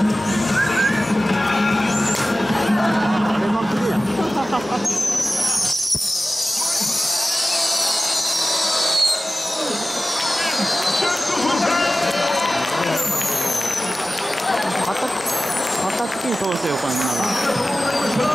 あれまくりやん。旗付きに通してよかんな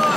カ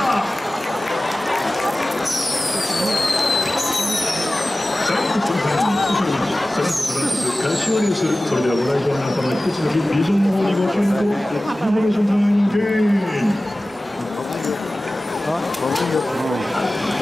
シオニュースそれではご来場の皆様引き続きビジョンの方にご注目。をインフォメーションタ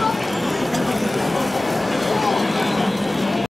イ